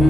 W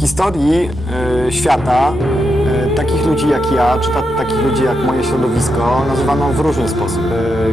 historii e, świata takich ludzi jak ja, czy ta, takich ludzi jak moje środowisko nazywano w różny sposób.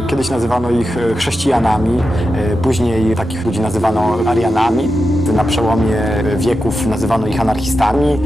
E, Kiedyś nazywano ich e, chrześcijanami, e, później takich ludzi nazywano Arianami. Na przełomie wieków nazywano ich anarchistami.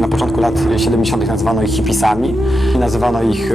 Na początku lat 70. nazywano ich hipisami, nazywano ich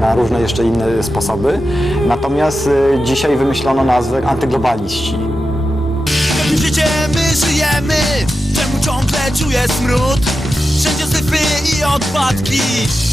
na różne jeszcze inne sposoby. Natomiast dzisiaj wymyślono nazwę antyglobaliści. Życiem my żyjemy? Czemu ciągle czuję smród? Wszędzie syfy i odpadki.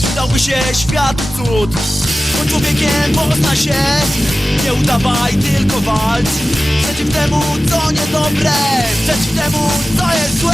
Przydałby się świat cud Bądź człowiekiem, pozna się. Nie udawaj, tylko walcz. Przeciw temu, co niedobre. Przeciw temu, co jest złe.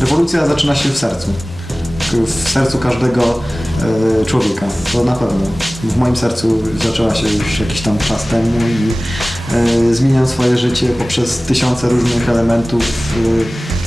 Rewolucja zaczyna się w sercu. W sercu każdego człowieka. To na pewno. W moim sercu zaczęła się już jakiś tam czas temu i e, zmieniam swoje życie poprzez tysiące różnych elementów, e,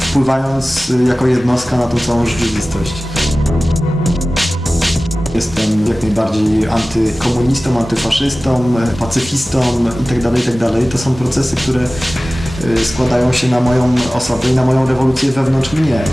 wpływając e, jako jednostka na tą całą rzeczywistość. Jestem jak najbardziej antykomunistą, antyfaszystą, e, pacyfistą itd., itd. To są procesy, które e, składają się na moją osobę i na moją rewolucję wewnątrz mnie.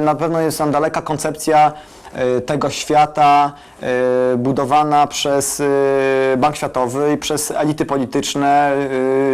Na pewno jest tam daleka koncepcja e, tego świata e, budowana przez e, Bank Światowy i przez elity polityczne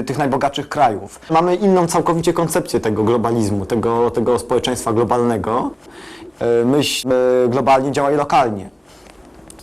tych najbogatszych krajów. Mamy inną całkowicie koncepcję tego globalizmu, tego, tego społeczeństwa globalnego. Myśl globalnie działa i lokalnie.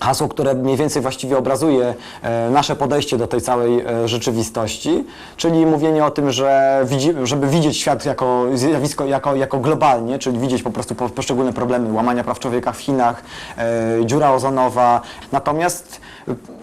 Hasło, które mniej więcej właściwie obrazuje e, nasze podejście do tej całej e, rzeczywistości, czyli mówienie o tym, że widzi, żeby widzieć świat jako zjawisko, jako, jako globalnie, czyli widzieć po prostu po, poszczególne problemy łamania praw człowieka w Chinach, e, dziura ozonowa, natomiast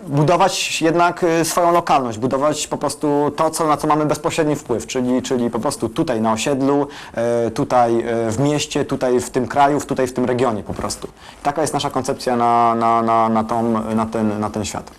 budować jednak e, swoją lokalność, budować po prostu to, co, na co mamy bezpośredni wpływ, czyli, czyli po prostu tutaj na osiedlu, e, tutaj e, w mieście, tutaj w tym kraju, tutaj w tym regionie po prostu. Taka jest nasza koncepcja na, na, na, na, tą, na, ten, na ten świat.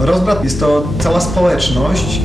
Rozbrat jest to cała społeczność,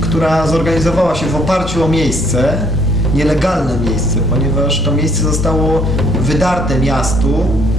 która zorganizowała się w oparciu o miejsce, nielegalne miejsce, ponieważ to miejsce zostało wydarte miastu.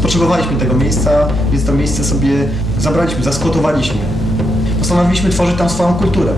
Potrzebowaliśmy tego miejsca, więc to miejsce sobie zabraliśmy, zaskotowaliśmy. Postanowiliśmy tworzyć tam swoją kulturę.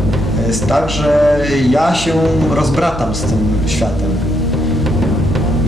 Jest tak, że ja się rozbratam z tym światem.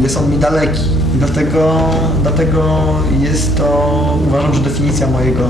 Jest on mi daleki. I Dlatego, dlatego jest to, uważam, że definicja mojego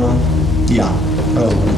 ja. Rozbrat.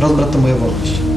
Rozbrat to moja wolność.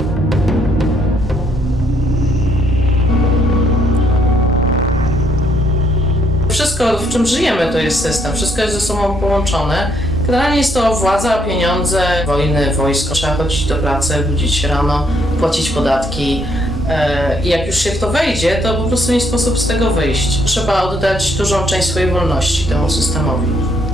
Wszystko, w czym żyjemy, to jest system. Wszystko jest ze sobą połączone. Generalnie jest to władza, pieniądze, wojny, wojsko. Trzeba chodzić do pracy, budzić się rano, płacić podatki. E, I jak już się w to wejdzie, to po prostu nie sposób z tego wyjść. Trzeba oddać dużą część swojej wolności temu systemowi.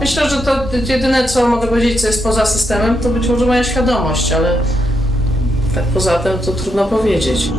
Myślę, że to jedyne, co mogę powiedzieć, co jest poza systemem, to być może moja świadomość, ale tak poza tym to trudno powiedzieć.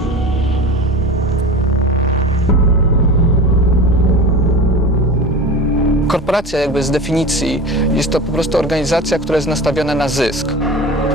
Korporacja jakby z definicji jest to po prostu organizacja, która jest nastawiona na zysk.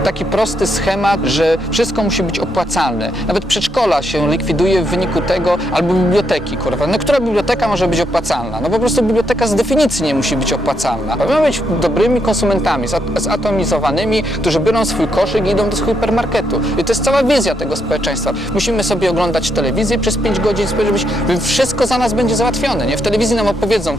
Taki prosty schemat, że wszystko musi być opłacalne. Nawet przedszkola się likwiduje w wyniku tego, albo biblioteki, kurwa. No która biblioteka może być opłacalna? No po prostu biblioteka z definicji nie musi być opłacalna. Mamy być dobrymi konsumentami, zat- zatomizowanymi, którzy biorą swój koszyk i idą do supermarketu. I to jest cała wizja tego społeczeństwa. Musimy sobie oglądać telewizję przez 5 godzin, spojrzeć, wszystko za nas będzie załatwione. Nie? W telewizji nam opowiedzą,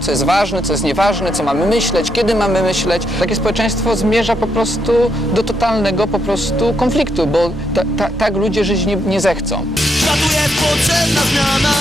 co jest ważne, co jest nieważne, co mamy myśleć, kiedy mamy myśleć. Takie społeczeństwo zmierza po prostu do totalnego po prostu konfliktu, bo ta, ta, tak ludzie żyć nie, nie zechcą. Światu jest potrzebna zmiana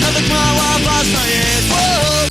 Nawet mała, ważna jest Wow.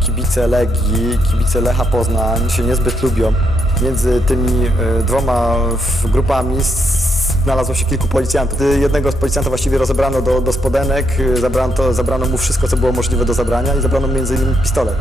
Kibice Legii, kibice Lecha Poznań się niezbyt lubią. Między tymi e, dwoma grupami Znalazło się kilku policjantów. Jednego z policjantów właściwie rozebrano do, do spodenek, y, zabrano, zabrano mu wszystko, co było możliwe do zabrania i zabrano między innymi pistolet.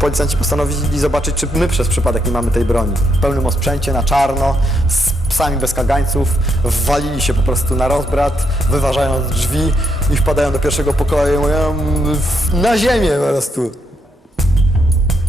Policjanci postanowili zobaczyć, czy my przez przypadek nie mamy tej broni. W pełnym osprzęcie, na czarno, z psami bez kagańców, wwalili się po prostu na rozbrat, wyważając drzwi i wpadają do pierwszego pokoju i mówią "W- na ziemię po prostu.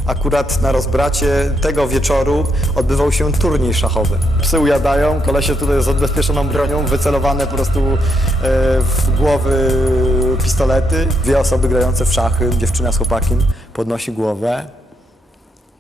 Akurat na rozbracie tego wieczoru odbywał się turniej szachowy. Psy ujadają, kolesie tutaj z odbezpieczoną bronią, wycelowane po prostu e, w głowy pistolety. Dwie osoby grające w szachy, dziewczyna z chłopakiem, podnosi głowę,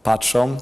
patrzą,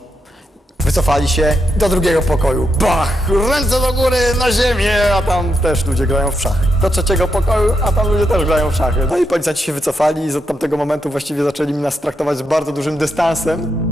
wycofali się do drugiego pokoju. Bach! Ręce do góry, na ziemię, a tam też ludzie grają w szachy. Do trzeciego pokoju, a tam ludzie też grają w szachy. No i policjanci się wycofali i od tamtego momentu właściwie zaczęli nas traktować z bardzo dużym dystansem.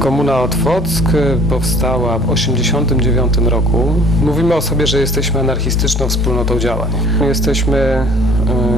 Komuna Otwock powstała w 1989 roku. Mówimy o sobie, że jesteśmy anarchistyczną wspólnotą działań. Jesteśmy e,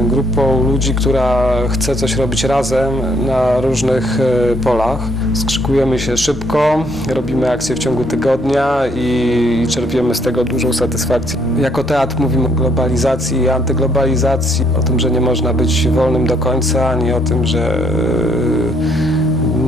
grupą ludzi, która chce coś robić razem na różnych e, polach. Skrzykujemy się szybko, robimy akcje w ciągu tygodnia i czerpiemy z tego dużą satysfakcję. Jako teatr mówimy o globalizacji i antyglobalizacji, o tym, że nie można być wolnym do końca, ani o tym, że e,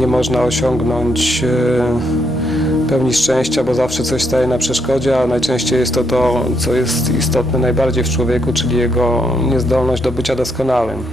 nie można osiągnąć e, pełni szczęścia, bo zawsze coś staje na przeszkodzie, a najczęściej jest to to, co jest istotne najbardziej w człowieku, czyli jego niezdolność do bycia doskonałym.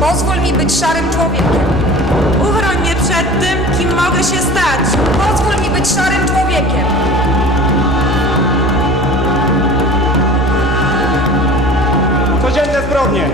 Pozwól mi być szarym człowiekiem. Uchroń mnie przed tym, kim mogę się stać. Pozwól mi być szarym człowiekiem. Codzienne zbrodnie.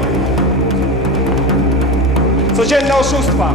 Codzienne oszustwa.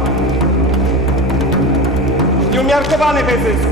Nieumiarkowany wyzysk.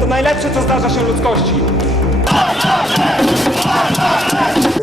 To najlepsze, co zdarza się ludzkości.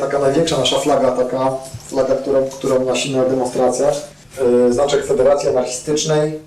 Taka największa nasza flaga, taka flaga, którą, którą nosimy na demonstracjach. Yy, Znaczek Federacji Anarchistycznej.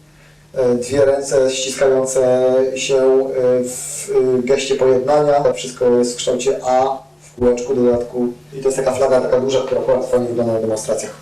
Yy, Dwie ręce ściskające się yy, w geście pojednania. Wszystko jest w kształcie A w kółeczku dodatku. I to jest taka flaga, taka duża, która akurat fajnie wygląda na demonstracjach.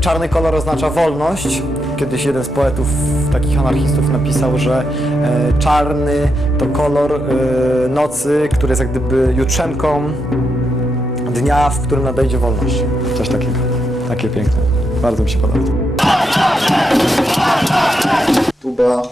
Czarny kolor oznacza wolność. Kiedyś jeden z poetów, takich anarchistów napisał, że e, czarny to kolor e, nocy, który jest jak gdyby jutrzenką dnia, w którym nadejdzie wolność. Coś takiego. Takie piękne. Bardzo mi się podoba. Tuba.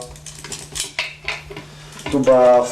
Tuba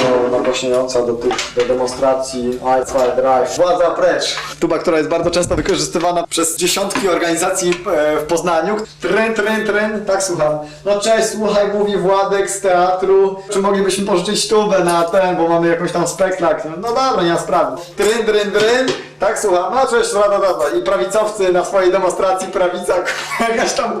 nagłaśniająca do tych do demonstracji I Drive. Władza precz! Tuba, która jest bardzo często wykorzystywana przez dziesiątki organizacji e, w Poznaniu. Tryn, tryn, tryn, tak słucham. No cześć, słuchaj, mówi Władek z teatru. Czy moglibyśmy pożyczyć tubę na ten, bo mamy jakąś tam spektakl. No dobra, nie ma sprawy. Tryn, tryn, tryn. Tak, słucham. No cześć, rada, rada. I prawicowcy na swojej demonstracji, prawica jakaś tam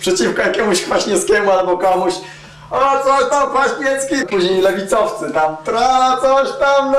przeciwko jakiemuś Kwaśniewskiemu albo komuś. O, coś tam Kwaśniewski. Później lewicowcy tam, tra, coś tam, no.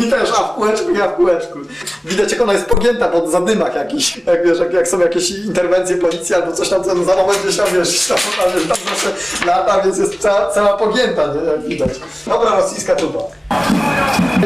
I też, a w kółeczku, ja w kółeczku. Widać, jak ona jest pogięta pod zadymach jakiś. Jak wiesz, jak, jak są jakieś interwencje policji albo coś tam, co za moment gdzieś tam, wiesz, tam, tam, wiesz, tam zawsze lata, więc jest cała, cała pogięta, nie? Jak widać. Dobra, rosyjska tuba.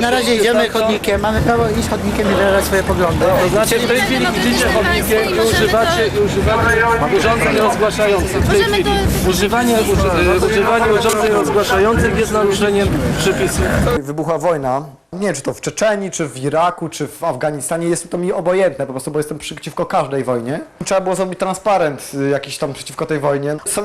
Na razie idziemy chodnikiem, mamy prawo iść chodnikiem i wyrażać swoje poglądy. To znaczy w tej chwili idziecie chodnikiem i używacie, i używacie urządzeń rozgłaszających. W tej chwili używanie, uży, używanie urządzeń rozgłaszających jest naruszeniem przepisów. Wybuchła wojna. Nie wiem, czy to w Czeczeni, czy w Iraku, czy w Afganistanie, jest to mi obojętne, po prostu, bo jestem przeciwko każdej wojnie. Trzeba było zrobić transparent y, jakiś tam przeciwko tej wojnie. Są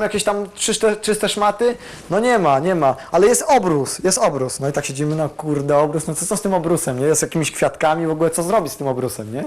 jakieś tam czyste, czyste szmaty? No nie ma, nie ma, ale jest obrus, jest obrus. No i tak siedzimy, no kurde, obrus, no co, co z tym obrusem, nie? Z jakimiś kwiatkami, w ogóle co zrobić z tym obrusem, nie?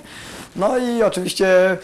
No i oczywiście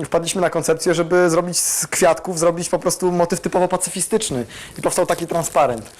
y, wpadliśmy na koncepcję, żeby zrobić z kwiatków, zrobić po prostu motyw typowo pacyfistyczny. I powstał taki transparent.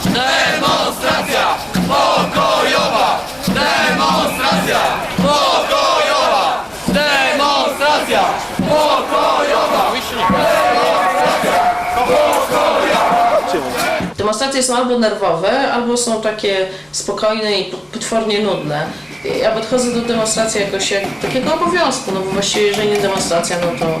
Demonstracje są albo nerwowe, albo są takie spokojne i potwornie nudne. Ja podchodzę do demonstracji jakoś jak takiego obowiązku, no bo właściwie jeżeli nie demonstracja, no to